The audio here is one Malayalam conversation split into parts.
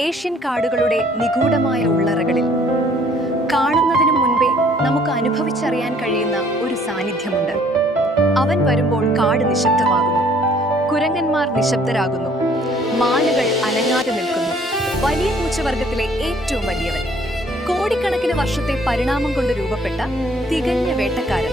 ഏഷ്യൻ കാടുകളുടെ നിഗൂഢമായ ഉള്ളറകളിൽ. കാണുന്നതിനു മുൻപേ നമുക്ക് അനുഭവിച്ചറിയാൻ കഴിയുന്ന ഒരു സാന്നിധ്യമുണ്ട്. അവൻ വരുമ്പോൾ കാട് നിശബ്ദമാകുന്നു. കുരങ്ങന്മാർ നിശബ്ദരാകുന്നു. മാലുകൾ അനങ്ങാതെ നിൽക്കുന്നു. വലിയ പൂച്ചവർഗത്തിലെ ഏറ്റവും വലിയവൻ. കോടിക്കണക്കിന് വർഷത്തെ പരിണാമം കൊണ്ട് രൂപപ്പെട്ട തികഞ്ഞ വേട്ടക്കാരൻ.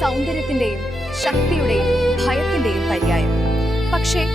സൗന്ദര്യത്തിന്റെയും ശക്തിയുടെയും ഭയത്തിന്റെയും പര്യായം. പക്ഷേ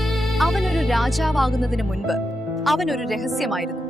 അവനൊരു രാജാവാകുന്നതിന് മുൻപ് അവനൊരു രഹസ്യമായിരുന്നു.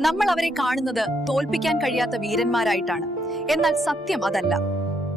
നമ്മൾ അവരെ കാണുന്നത് തോൽപ്പിക്കാൻ കഴിയാത്ത വീരന്മാരായിട്ടാണ്. എന്നാൽ സത്യം അതല്ല.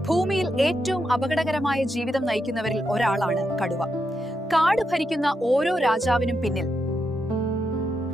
ഭൂമിയിൽ ഏറ്റവും അപകടകരമായ ജീവിതം നയിക്കുന്നവരിൽ ഒരാളാണ് കടുവ. കാട് ഭരിക്കുന്ന ഓരോ രാജാവിനും പിന്നിൽ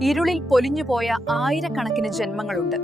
ഇരുളിൽ പൊലിഞ്ഞുപോയ ആയിരക്കണക്കിന് ജന്മങ്ങളുണ്ട്.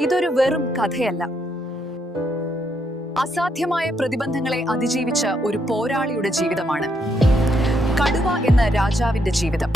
ഇതൊരു വെറും കഥയല്ല. അസാധ്യമായ പ്രതിബന്ധങ്ങളെ അതിജീവിച്ച ഒരു പോരാളിയുടെ ജീവിതമാണ് കടുവ എന്ന രാജാവിന്റെ ജീവിതം.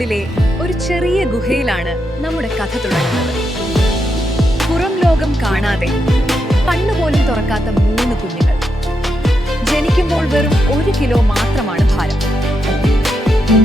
ഉള്ളിലെ ഒരു ചെറിയ ഗുഹയിലാണ് നമ്മുടെ കഥ തുടങ്ങുന്നത്. പുറം ലോകം കാണാതെ കണ്ണുപോലും തുറക്കാത്ത മൂന്ന് കുഞ്ഞുങ്ങൾ. ജനിക്കുമ്പോൾ വെറും ഒരു കിലോ മാത്രമാണ് ഭാരം.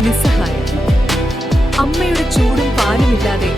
നിസ്സഹായം. അമ്മയുടെ ചൂടും പാലുമില്ലാതെ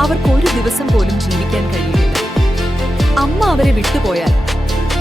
അവർക്ക് ഒരു ദിവസം പോലും ജീവിക്കാൻ കഴിയില്ല. അമ്മ അവരെ വിട്ടുപോയാൽ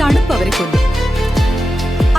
തണുപ്പ് അവരെ കൊണ്ടു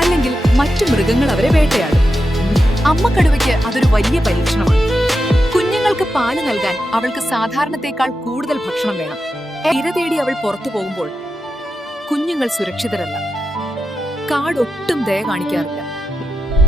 അല്ലെങ്കിൽ മറ്റു മൃഗങ്ങൾ അവരെ വേട്ടയാടും. അമ്മ കടുവയ്ക്ക് അതൊരു വലിയ പരീക്ഷണമാണ്. പാൽ നൽകാൻ അവൾക്ക് സാധാരണത്തെക്കാൾ കൂടുതൽ ഭക്ഷണം വേണം. ഇര തേടി അവൾ പുറത്തു പോകുമ്പോൾ കുഞ്ഞുങ്ങൾ സുരക്ഷിതരല്ല. കാട് ഒട്ടും ദയ കാണിക്കാറില്ല.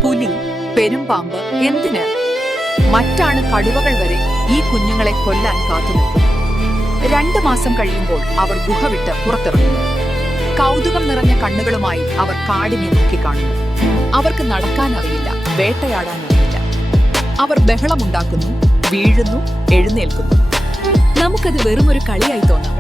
പുലി പെരുമ്പാമ്പ് എന്തിന്? മറ്റാണ് കടുവകൾ വരെ ഈ കുഞ്ഞുങ്ങളെ കൊല്ലാൻ കാത്തുനിൽക്കും രണ്ടു മാസം കഴിയുമ്പോൾ അവർ ഗുഹ വിട്ട് പുറത്തിറങ്ങുന്നു കൗതുകം നിറഞ്ഞ കണ്ണുകളുമായി അവർ കാടിനെ നോക്കിക്കാണുന്നു അവർക്ക് നടക്കാനറിയില്ല വേട്ടയാടാനറിയില്ല. അവർ ബഹളമുണ്ടാക്കുന്നു വീഴുന്നു എഴുന്നേൽക്കുന്നു. നമുക്കത് വെറും ഒരു കളിയായി തോന്നാം.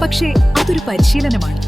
പക്ഷേ അതൊരു പരിശീലനമാണ്.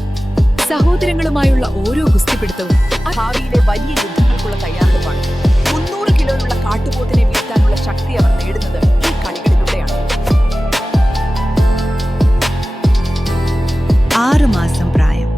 സഹോദരങ്ങളുമായുള്ള ഓരോ ഗുസ്തിപിടുത്തവും ഭാവിയിലെ വലിയ യുദ്ധങ്ങൾക്കുള്ള തയ്യാറെടുപ്പാണ്. മുന്നൂറ് കിലോയുള്ള കാട്ടുപോത്തിനെ വീഴ്ത്താനുള്ള ശക്തി അവർ നേടുന്നത് ഈ കളികളിലൂടെയാണ്. ആറു മാസം പ്രായം.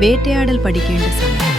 വേട്ടയാടൽ പഠിക്കേണ്ട സമയം.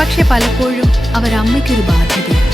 പക്ഷെ പലപ്പോഴും അവർ അവരമ്മയ്ക്കൊരു ബാധ്യതയാണ്.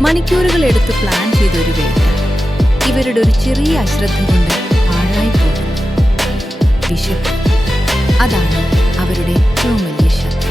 മണിക്കൂറുകൾ എടുത്ത് പ്ലാൻ ചെയ്ത ഒരു വേട്ട. ഇവരുടെ ഒരു ചെറിയ അശ്രദ്ധ കൊണ്ട് പാഴായി പോകുന്നു അതാണ് അവരുടെ ഏറ്റവും വലിയ ശത്രു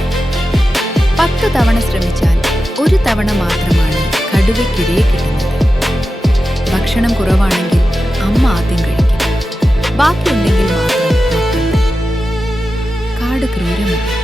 പത്ത് തവണ ശ്രമിച്ചാൽ ഒരു തവണ മാത്രമാണ് കടുവയ്ക്കിരയെ കിട്ടുന്നത്. ഭക്ഷണം കുറവാണെങ്കിൽ അമ്മ ആദ്യം കഴിക്കും. ബാക്കിയുണ്ടെങ്കിൽ മാത്രം. കാട് ക്രൂരമാണ്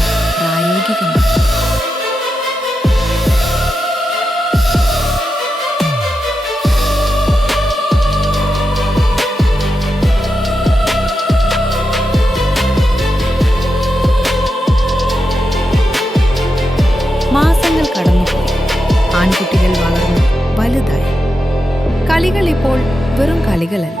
ഇപ്പോൾ വെറും കളികളല്ല.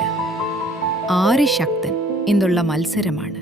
ആര് ശക്തൻ എന്നുള്ള മത്സരമാണ്.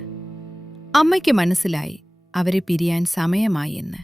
അമ്മയ്ക്ക് മനസ്സിലായി അവരെ പിരിയാൻ സമയമായി എന്ന്.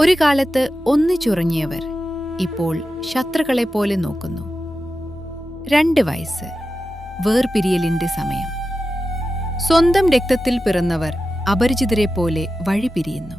ഒരു കാലത്ത് ഒന്നിച്ചുറങ്ങിയവർ ഇപ്പോൾ ശത്രുക്കളെ പോലെ നോക്കുന്നു. രണ്ട് വയസ്സ് വേർപിരിയലിന്റെ സമയം. സ്വന്തം രക്തത്തിൽ പിറന്നവർ അപരിചിതരെ പോലെ വഴി പിരിയുന്നു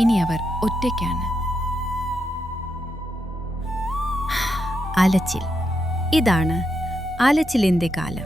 ഇനി അവർ ഒറ്റയ്ക്കാണ്. അലച്ചിൽ. ഇതാണ് അലച്ചിലിന്റെ കാലം.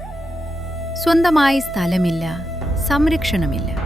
സ്വന്തമായി സ്ഥലമില്ല സംരക്ഷണമില്ല.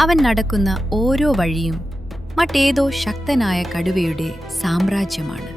അവൻ നടക്കുന്ന ഓരോ വഴിയും മറ്റേതോ ശക്തനായ കടുവയുടെ സാമ്രാജ്യമാണ്.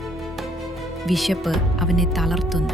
വിശപ്പ് അവനെ തളർത്തുന്നു.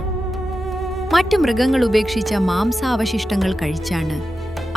മറ്റു മൃഗങ്ങൾ ഉപേക്ഷിച്ച മാംസാവശിഷ്ടങ്ങൾ കഴിച്ചാണ്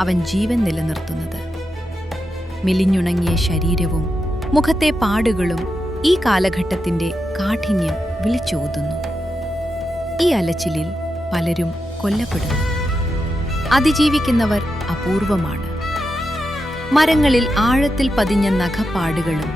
അവൻ ജീവൻ നിലനിർത്തുന്നത്. മെലിഞ്ഞുണങ്ങിയ ശരീരവും മുഖത്തെ പാടുകളും ഈ കാലഘട്ടത്തിന്റെ കാഠിന്യം വിളിച്ചോതുന്നു. ഈ അലച്ചിലിൽ പലരും കൊല്ലപ്പെടുന്നു. അതിജീവിക്കുന്നവർ അപൂർവമാണ്. മരങ്ങളിൽ ആഴത്തിൽ പതിഞ്ഞ നഖപ്പാടുകളും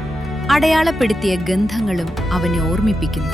അടയാളപ്പെടുത്തിയ ഗന്ധങ്ങളും അവനെ ഓർമ്മിപ്പിക്കുന്നു.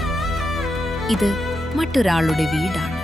ഇത് മറ്റൊരാളുടെ വീടാണ്.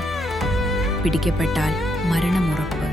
പിടിക്കപ്പെട്ടാൽ മരണമുറപ്പ്.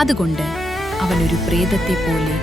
അതുകൊണ്ട് അവനൊരു പ്രേതത്തെ പോലെ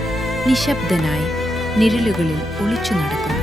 നിശബ്ദനായി നിഴലുകളിൽ ഒളിച്ചു നടക്കുന്നു.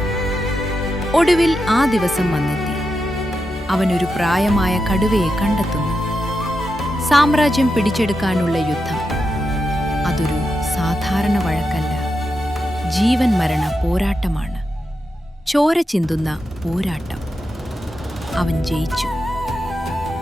ഒടുവിൽ ആ ദിവസം വന്നെത്തി. അവനൊരു പ്രായമായ കടുവയെ കണ്ടെത്തുന്നു. സാമ്രാജ്യം പിടിച്ചെടുക്കാനുള്ള യുദ്ധം. അതൊരു സാധാരണ വഴക്കല്ല. ജീവൻ മരണ പോരാട്ടമാണ്. ചോര ചിന്തുന്ന പോരാട്ടം. അവൻ ജയിച്ചു.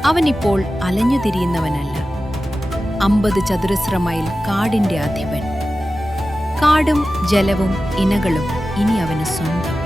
അവനിപ്പോൾ അലഞ്ഞുതിരിയുന്നവനല്ല അമ്പത് ചതുരശ്ര മൈൽ കാടിന്റെ അധിപൻ. കാടും ജലവും ഇനകളും ഇനി അവന് സ്വന്തം.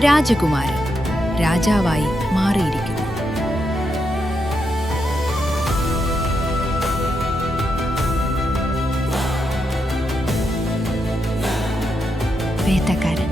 രാജകുമാരൻ. രാജാവായി മാറിയിരിക്കുന്നു. വേട്ടക്കാരൻ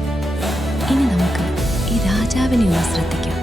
ഇനി നമുക്ക് ഈ രാജാവിനെ ഒന്ന് ശ്രദ്ധിക്കാം.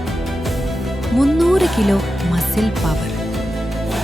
മുന്നൂറ് കിലോ മസിൽ പവർ.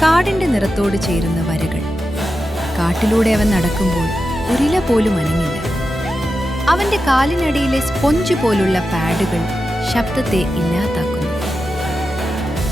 കാടിന്റെ നിറത്തോട് ചേരുന്ന വരകൾ. കാട്ടിലൂടെ അവൻ നടക്കുമ്പോൾ ഒരില പോലും അനങ്ങില്ല. അവന്റെ കാലിനടിയിലെ സ്പോഞ്ച് പോലുള്ള പാഡുകൾ ശബ്ദത്തെ ഇല്ലാതാക്കുന്നു.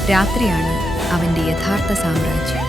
രാത്രിയാണ് അവന്റെ യഥാർത്ഥ സാമ്രാജ്യം.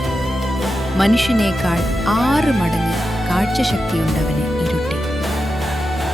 മനുഷ്യനേക്കാൾ ആറ് മടങ്ങ് കാഴ്ചശക്തിയുണ്ടവന് ഇരുട്ടി.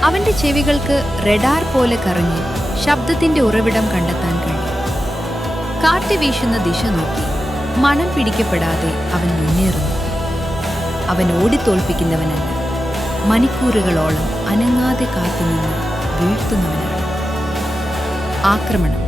അവന്റെ ചെവികൾക്ക് റെഡാർ പോലെ കറങ്ങി ശബ്ദത്തിന്റെ ഉറവിടം കണ്ടെത്താൻ കഴിയും. കാറ്റ് വീശുന്ന ദിശ നോക്കി മണം പിടിക്കപ്പെടാതെ അവൻ മുന്നേറുന്നു. അവൻ ഓടിത്തോൽപ്പിക്കുന്നവനല്ല മണിക്കൂറുകളോളം അനങ്ങാതെ കാത്തുനിന്ന് വീഴ്ത്തുന്നവനാണ് ആക്രമണം.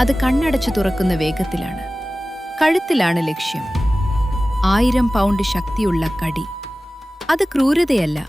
അത് കണ്ണടച്ചു തുറക്കുന്ന വേഗത്തിലാണ്. കഴുത്തിലാണ് ലക്ഷ്യം. ആയിരം പൗണ്ട് ശക്തിയുള്ള കടി. അത് ക്രൂരതയല്ല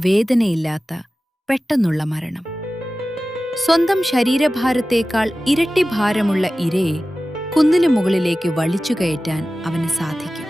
വേദനയില്ലാത്ത പെട്ടെന്നുള്ള മരണം. സ്വന്തം ശരീരഭാരത്തേക്കാൾ ഇരട്ടി ഭാരമുള്ള ഇരയെ കുന്നിനു മുകളിലേക്ക് വലിച്ചു കയറ്റാൻ അവന് സാധിക്കും.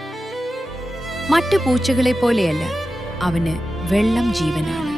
മറ്റു പൂച്ചകളെപ്പോലെയല്ല അവന് വെള്ളം ജീവനാണ്.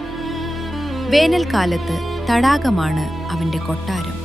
വേനൽക്കാലത്ത് തടാകമാണ് അവന്റെ കൊട്ടാരം.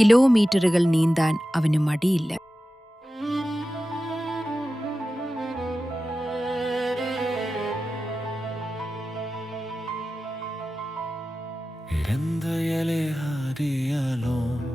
കിലോമീറ്ററുകൾ നീന്താൻ അവന് മടിയില്ല.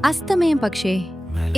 അസ്തമയം പക്ഷേ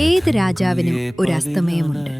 ഏത് രാജാവിനും ഒരു അസ്തമയമുണ്ട്.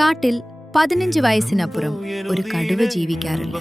കാട്ടിൽ പതിനഞ്ച് വയസ്സിനപ്പുറം ഒരു കടുവ ജീവിക്കാറില്ല.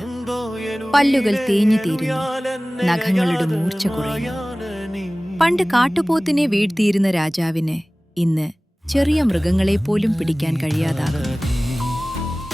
പല്ലുകൾ തേഞ്ഞു തീരുന്നു. നഖങ്ങളുടെ മൂർച്ച കുറയുന്നു. പണ്ട് കാട്ടുപോത്തിനെ വീഴ്ത്തിയിരുന്ന രാജാവിന് ഇന്ന് ചെറിയ മൃഗങ്ങളെ പോലും പിടിക്കാൻ കഴിയാതാകുന്നു.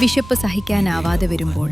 വിശപ്പ് സഹിക്കാനാവാതെ വരുമ്പോൾ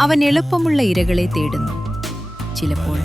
അവൻ എളുപ്പമുള്ള ഇരകളെ തേടുന്നു. ചിലപ്പോൾ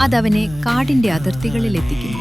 അതവനെ കാടിന്റെ അതിർത്തികളിൽ എത്തിക്കുന്നു.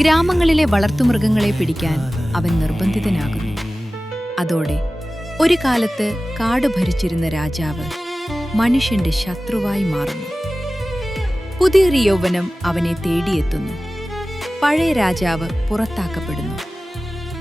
ഗ്രാമങ്ങളിലെ വളർത്തുമൃഗങ്ങളെ പിടിക്കാൻ അവൻ നിർബന്ധിതനാകുന്നു. അതോടെ ഒരു കാലത്ത് കാട് ഭരിച്ചിരുന്ന രാജാവ് മനുഷ്യന്റെ ശത്രുവായി മാറുന്നു. പുതിയൊരു യൗവനം അവനെ തേടിയെത്തുന്നു. പഴയ രാജാവ് പുറത്താക്കപ്പെടുന്നു.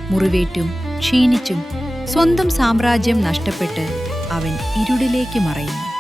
മുറിവേറ്റും ക്ഷീണിച്ചും സ്വന്തം സാമ്രാജ്യം നഷ്ടപ്പെട്ട് അവൻ ഇരുടിലേക്ക് മറയുന്നു.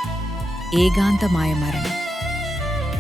ഏകാന്തമായ മരണം.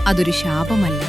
അതൊരു ശാപമല്ല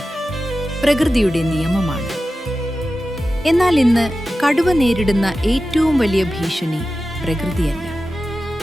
പ്രകൃതിയുടെ നിയമമാണ്. എന്നാൽ ഇന്ന് കടുവ നേരിടുന്ന ഏറ്റവും വലിയ ഭീഷണി പ്രകൃതിയല്ല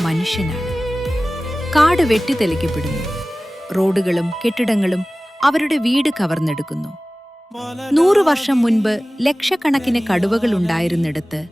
മനുഷ്യനാണ്. കാട് വെട്ടിത്തെളിക്കപ്പെടുന്നു റോഡുകളും കെട്ടിടങ്ങളും അവരുടെ വീട് കവർന്നെടുക്കുന്നു. നൂറു വർഷം മുൻപ് ലക്ഷക്കണക്കിന് കടുവകൾ ഉണ്ടായിരുന്നിടത്ത്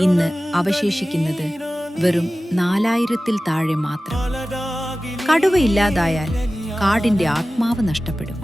ഇന്ന് അവശേഷിക്കുന്നത് വെറും നാലായിരത്തിൽ താഴെ മാത്രം. കടുവ ഇല്ലാതായാൽ കാടിന്റെ ആത്മാവ് നഷ്ടപ്പെടും.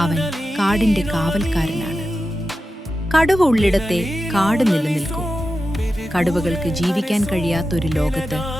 അവൻ കാടിന്റെ കാവൽക്കാരനാണ്. കടുവ ഉള്ളിടത്തെ കാട് നിലനിൽക്കും. കടുവകൾക്ക് ജീവിക്കാൻ കഴിയാത്തൊരു ലോകത്ത്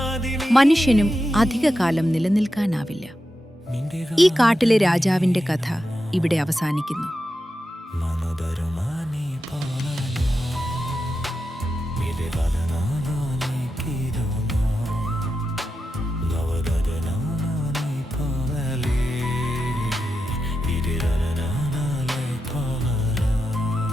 മനുഷ്യനും അധികകാലം നിലനിൽക്കാനാവില്ല. ഈ കാട്ടിലെ രാജാവിന്റെ കഥ ഇവിടെ അവസാനിക്കുന്നു.